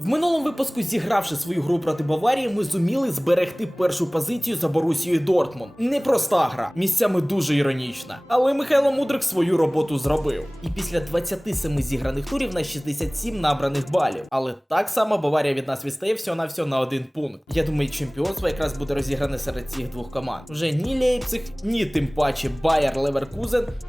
В минулому випуску, зігравши свою гру проти Баварії, ми зуміли зберегти першу позицію за Борусією Дортмунд. Непроста гра, місцями дуже іронічна. Але Михайло Мудрик свою роботу зробив. І після 27 зіграних турів на 67 набраних балів. Але так само Баварія від нас відстає всього на всього на один пункт. Я думаю, чемпіонство якраз буде розігране серед цих двох команд. Вже ні Лейпциг, ні тим паче Байер Леверкузен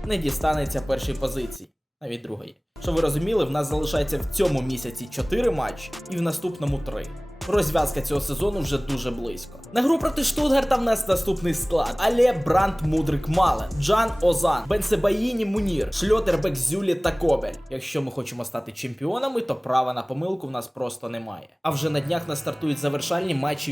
не дістанеться першої позиції, навіть другої. Щоб ви розуміли, в нас залишається в цьому місяці 4 матчі і в наступному 3. Розв'язка цього сезону вже дуже близько. На гру проти Штутгарта в нас наступний склад: Але Брант Мудрик Мале, Джан Озан, Бенсебаїні Мунір, Шльотербек Зюлі та Кобель. Якщо ми хочемо стати чемпіонами, то права на помилку в нас просто немає. А вже на днях нас стартують завершальні матчі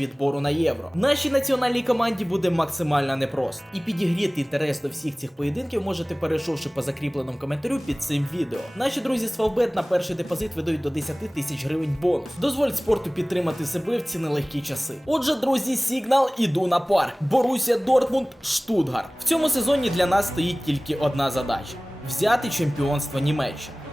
відбору на євро. Нашій національній команді буде максимально непросто. І підігріти інтерес до всіх цих поєдинків можете перейшовши по закріпленому коментарю під цим відео. Наші друзі з Фавбет на перший депозит видають до 10 тисяч гривень бонус. Дозволь спорту підтримати себе в ці нелегкі часи. Отже, друзі, сигнал іду на парк. Борусія Дортмунд, Штутгарт. В цьому сезоні для нас стоїть тільки одна задача: взяти чемпіонство Німеччини.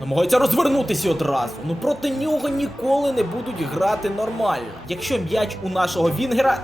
Намагаються розвернутися одразу. Ну проти нього ніколи не будуть грати нормально. Якщо м'яч у нашого Вінгера,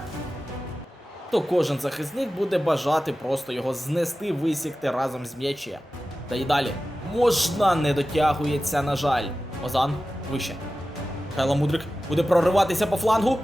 то кожен захисник буде бажати просто його знести, висікти разом з м'ячем. Та й далі. Можна не дотягується, на жаль. Озан вище. Михайло Мудрик буде прориватися по флангу.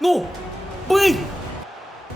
Ну! Бий!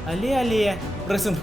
Але, але. Пресинг.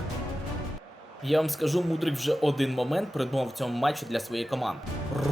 Я вам скажу, Мудрик вже один момент придумав в цьому матчі для своєї команди.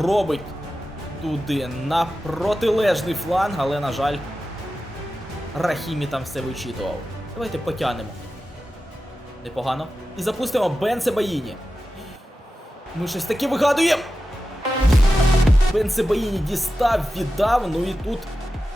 Робить туди на протилежний фланг, але, на жаль, Рахімі там все вичитував. Давайте потягнемо. Непогано. І запустимо Бенсе Баїні. Ми щось таке вигадуємо. Бенсе Баїні дістав, віддав, ну і тут.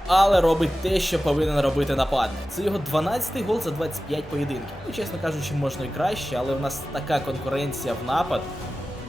Але робить те, що повинен робити нападник. Це його 12-й гол за 25 поєдинків. Ну, чесно кажучи, можна і краще, але в нас така конкуренція в напад,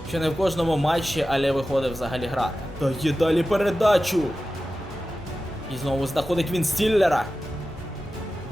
що не в кожному матчі Але виходить взагалі грати. Дає далі передачу. І знову знаходить він Стіллера.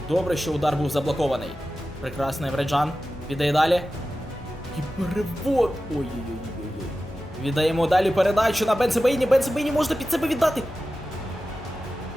Добре, що удар був заблокований. Прекрасний Евреджан. Віддає далі. І перевод. Ой-ой-ой. Віддаємо далі передачу на Бенсебейні. Бенсебейні можна під себе віддати.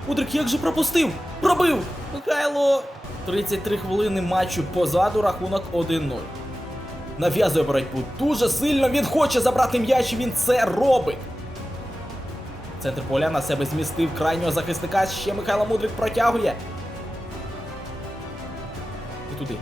Удрик як же пропустив? Пробив! Михайло! 33 хвилини матчу позаду, рахунок 1-0. Нав'язує боротьбу дуже сильно. Він хоче забрати м'яч, він це робить. Центр поля на себе змістив крайнього захисника. Ще Михайло Мудрик протягує. І туди.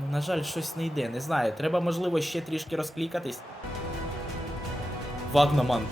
Ну, на жаль, щось не йде, не знаю. Треба, можливо, ще трішки розклікатись. Вагнаман.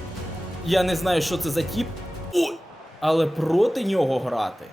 Я не знаю, що це за тіп. Ой! Але проти нього грати.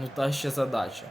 Ну та ще задача.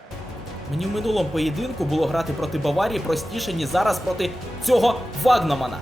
Мені в минулому поєдинку було грати проти Баварії простіше, ніж зараз проти цього Вагнамана.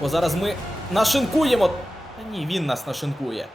Бо зараз ми нашинкуємо. Та ні, він нас нашинкує.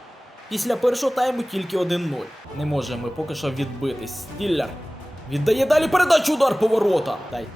Після першого тайму тільки 1-0. Не можемо ми поки що відбитись. Стіллер. Віддає далі передачу удар поворота. Дай.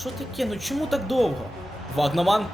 Що таке? Ну чому так довго? Вагнаман.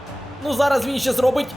Ну зараз він ще зробить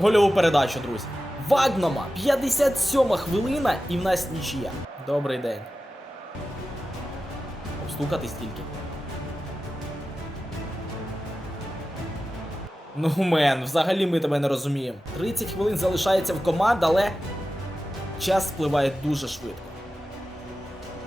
гольову передачу, друзі. Вагнома, 57 хвилина і в нас нічия. Добрий день. Обстукатись тільки. Ну, мен, взагалі ми тебе не розуміємо. 30 хвилин залишається в команд, але час спливає дуже швидко.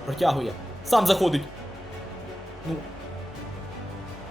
Протягує. Сам заходить. Ну.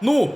Ну!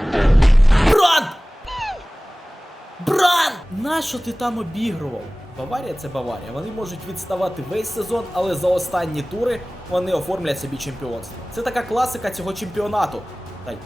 Нащо ти там обігрував? Баварія це Баварія. Вони можуть відставати весь сезон, але за останні тури вони оформлять собі чемпіонство. Це така класика цього чемпіонату. Дай.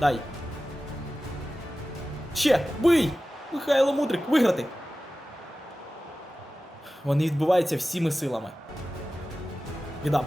Дай. Ще! Бий! Михайло Мудрик, виграти! Вони відбуваються всіми силами. Віддам.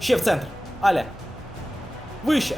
Ще в центр. Аля. Вище.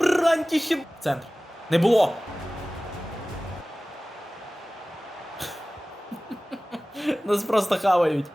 Брантіхін. Центр. Не було. Нас просто хавають.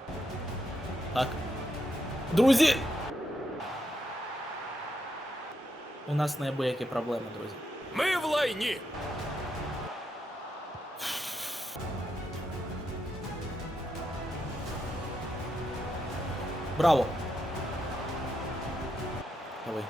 Так. Друзі! У нас неабиякі проблеми, друзі. Ми в лайні. Браво! Давай.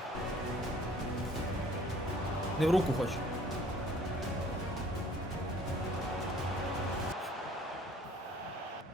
Не в руку хоч.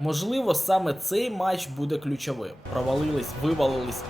Можливо, саме цей матч буде ключовим. Провалились, вивалились.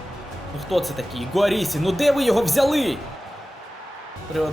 Ну хто це такий? Гуарісі, ну де ви його взяли? 3-1.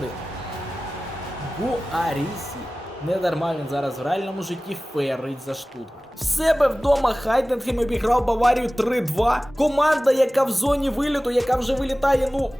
Гуарісі. Не дарма він зараз в реальному житті ферить за Штутгарт. В себе вдома Хайденхем обіграв Баварію 3-2. Команда, яка в зоні виліту, яка вже вилітає, ну.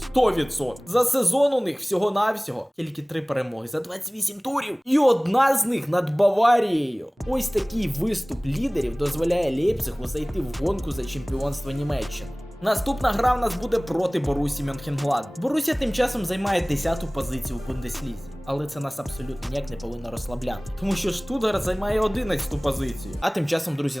100%. За сезон у них всього-навсього тільки три перемоги за 28 турів. І одна з них над Баварією. Ось такий виступ лідерів дозволяє Лейпцигу зайти в гонку за чемпіонство Німеччини. Наступна гра в нас буде проти Борусі Мюнхенгладб. Борусія тим часом займає 10-ту позицію в Бундеслізі, але це нас абсолютно ніяк не повинно розслабляти, тому що Штутгарт займає 11-ту позицію. А тим часом, друзі,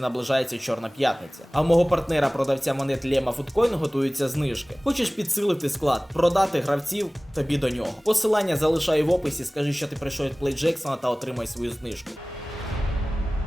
наближається Чорна п'ятниця. А в мого партнера продавця монет Лема Футкоін готуються знижки. Хочеш підсилити склад, продати гравців тобі до нього. Посилання залишаю в описі, скажи, що ти прийшов від Плей Джексона та отримай свою знижку.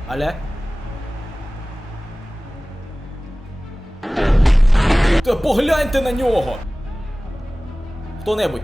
Аля? Погляньте на нього! Хто-небудь.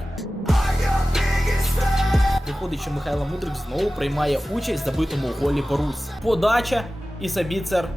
Виходить, що Михайло Мудрик знову приймає участь в забитому голі Борус. Подача і Сабіцер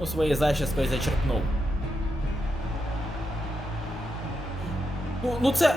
у своєю зачіскою зачерпнув. Ну, ну це.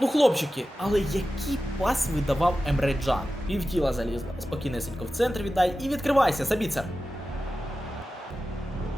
Ну, хлопчики, але який пас видавав Емре Джан? Пів тіла залізла. Спокійнесенько в центр віддай і відкривайся, Сабіцер.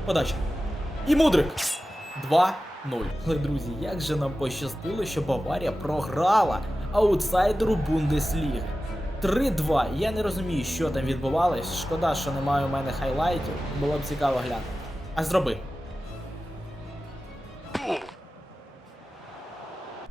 Подача. І Мудрик. 2-0. Але, друзі, як же нам пощастило, що Баварія програла аутсайдеру Бундесліги. 3-2. Я не розумію, що там відбувалось. Шкода, що немає у мене хайлайтів. Було б цікаво глянути. А зроби.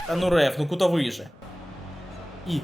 Та ну реф, ну кутовий же. І.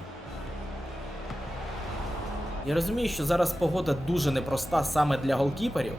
Я розумію, що зараз погода дуже непроста саме для голкіперів.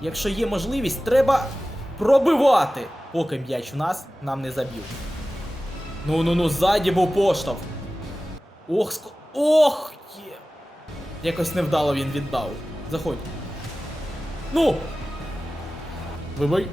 Якщо є можливість, треба пробивати. Поки м'яч у нас нам не заб'ють. Ну ну ну, ззаді був поштовх. Ох, ск... Ох! Є. Якось невдало він віддав. Заходь. Ну! Вибий.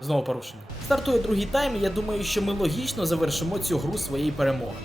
Знову порушення. Стартує другий тайм, і я думаю, що ми логічно завершимо цю гру своєї перемоги.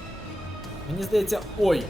Мені здається, ой.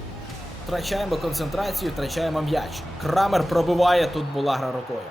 Втрачаємо концентрацію, втрачаємо м'яч. Крамер пробиває, тут була гра рукою.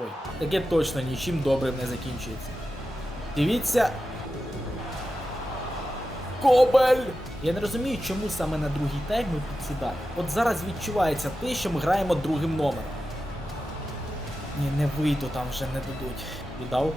Ой, таке точно нічим добрим не закінчується. Дивіться. Кобель! Я не розумію, чому саме на другий тайм ми підсідаємо. От зараз відчувається те, що ми граємо другим номером. Ні, не вийду, там вже не дадуть. Віддав?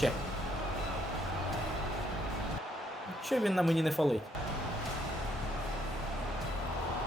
Чек. Що він на мені не фалить?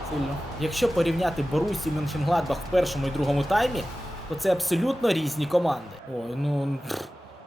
Сильно. Якщо порівняти Борусі і Мюнхенгладбах в першому і другому таймі, то це абсолютно різні команди. Ой, ну.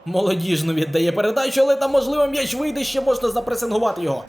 Молодіжно віддає передачу, але там можливо м'яч вийде, ще можна запресингувати його.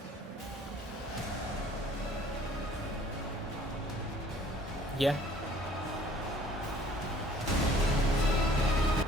Є.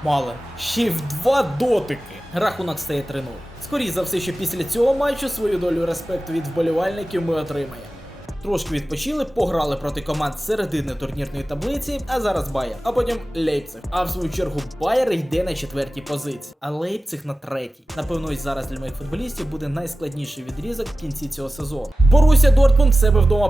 Мало. Ще в два дотики. Рахунок стає 3-0. Скоріше за все, що після цього матчу свою долю респекту від вболівальників ми отримаємо. Трошки відпочили, пограли проти команд середини турнірної таблиці, а зараз Байер, а потім Лейпциг. А в свою чергу Байер йде на четвертій позиції, а Лейпциг на третій. Напевно, зараз для моїх футболістів буде найскладніший відрізок в кінці цього сезону. Боруся Дортмунд себе вдома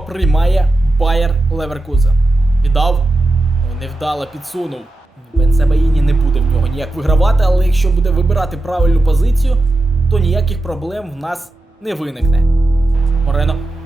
приймає Байер Леверкузен. Віддав? Невдало підсунув. Бенсебаїні не буде в нього ніяк вигравати, але якщо буде вибирати правильну позицію, то ніяких проблем в нас не виникне. Морено.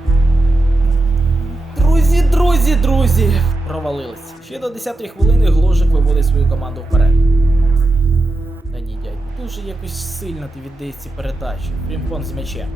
Друзі, друзі, друзі! Провалились. Ще до 10-ї хвилини Гложик виводить свою команду вперед. Та ні, дядь, дуже якось сильно ти віддаєш ці передачі. Фрімпон з м'ячем.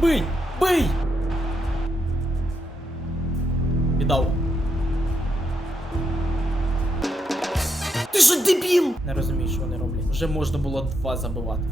Бий! Бий! Віддав. Ти що дебіл? Не розумію, що вони роблять. Вже можна було два забивати.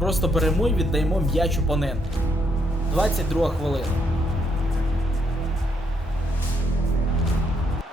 Просто беремо і віддаємо м'яч опоненту. 22 хвилина.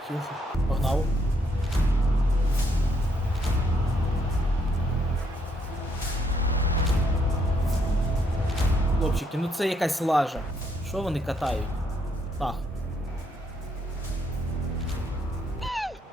Хюх, погнав. Хлопчики, ну це якась лажа. Що вони катають? Так.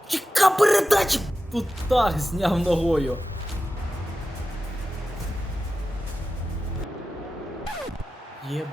Чека передача? Тут так зняв ногою. Єбо.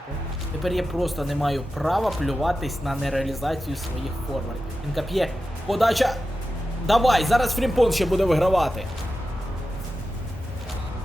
Тепер я просто не маю права плюватись на нереалізацію своїх форвардів. Інкап'є. Подача. Давай, зараз Фрімпон ще буде вигравати.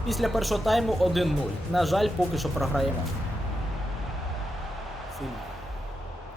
Після першого тайму 1-0. На жаль, поки що програємо. Сильно.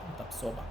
Ну, Та псоба.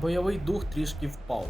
Бойовий дух трішки впав.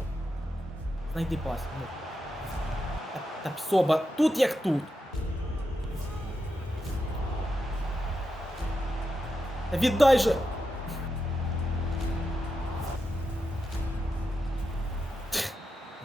Знайди пас. Ну. Та, та псоба. Тут як тут. Віддай же!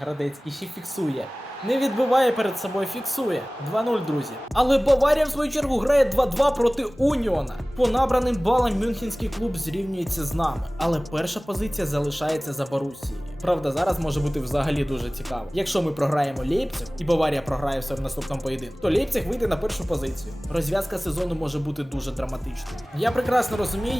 Градецький ще фіксує. Не відбиває перед собою, фіксує. 2-0, друзі. Але Баварія в свою чергу грає 2-2 проти Уніона. По набраним балам Мюнхенський клуб зрівнюється з нами. Але перша позиція залишається за Борусією. Правда, зараз може бути взагалі дуже цікаво. Якщо ми програємо Лейпциг і Баварія програє все в наступному поєдинку, то Лейпциг вийде на першу позицію. Розв'язка сезону може бути дуже драматичною. Я прекрасно розумію,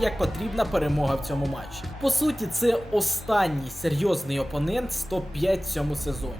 як потрібна перемога в цьому матчі. По суті, це останній серйозний опонент з топ-5 в цьому сезоні.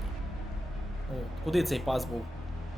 О, куди цей пас був?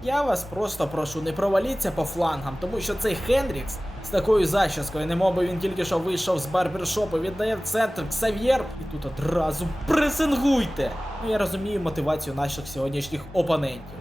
Я вас просто прошу, не проваліться по флангам, тому що цей Хендрікс з такою зачіскою, немов би він тільки що вийшов з барбершопу, віддає в центр Ксав'єр, і тут одразу пресингуйте! Ну я розумію мотивацію наших сьогоднішніх опонентів.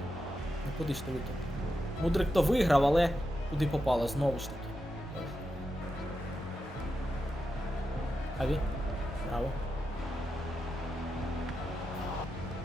Ну куди ж ти викинув? Мудрик то виграв, але куди попало знову ж таки. Аві? Браво.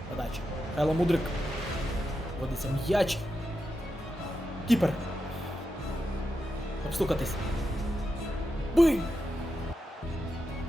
Подача. Хайло Мудрик. Водиться м'яч. Кіпер. Обстукатись. Бий!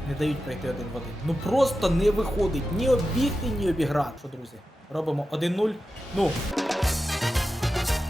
Не дають пройти один в один. Ну просто не виходить ні обігти, ні обіграти. Що, друзі? Робимо 1-0. Ну.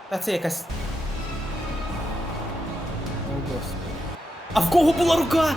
Та це якась. О, господи. А в кого була рука?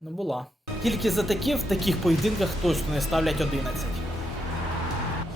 Ну була. Тільки за такі в таких поєдинках точно не ставлять 11.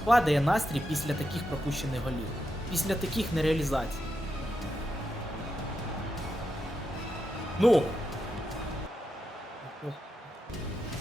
Падає настрій після таких пропущених голів. Після таких нереалізацій. Ну!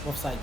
В офсайді.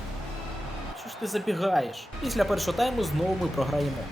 Що ж ти забігаєш? Після першого тайму знову ми програємо.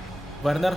Вернер.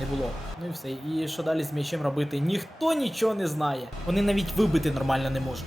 Не було. Ну і все. І що далі з м'ячем робити? Ніхто нічого не знає. Вони навіть вибити нормально не можуть.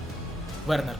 Вернер.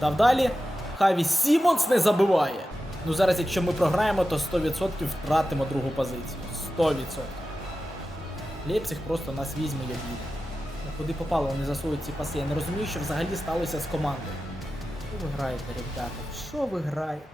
Дав далі. Хаві Сімонс не забиває. Ну зараз, якщо ми програємо, то 100% втратимо другу позицію. 100%. Лейпциг просто нас візьме і обійде. Ну куди попало, вони засують ці паси. Я не розумію, що взагалі сталося з командою. Що ви граєте, ребята? Що ви граєте?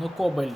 Ну, Кобель.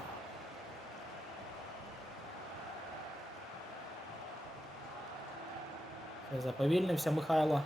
Заповільнився Михайло.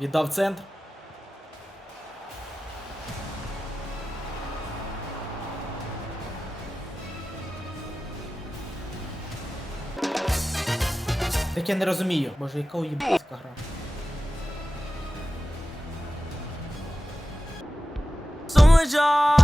Віддав центр. Так я не розумію. Боже, яка уєбська гра. So much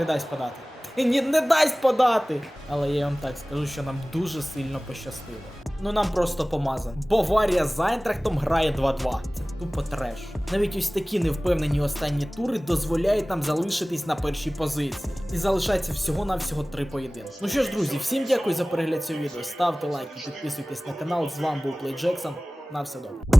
Не дасть подати. Ні, не дасть подати! Але я вам так скажу, що нам дуже сильно пощастило. Ну нам просто помазан. Баварія з Айнтрахтом грає 2-2. Це тупо треш. Навіть ось такі невпевнені останні тури дозволяють нам залишитись на першій позиції. І залишається всього-навсього три поєдинки. Ну що ж, друзі, всім дякую за перегляд цього відео. Ставте лайки, підписуйтесь на канал. З вами був Плей Джексон. На все добре. І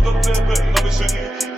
тебе на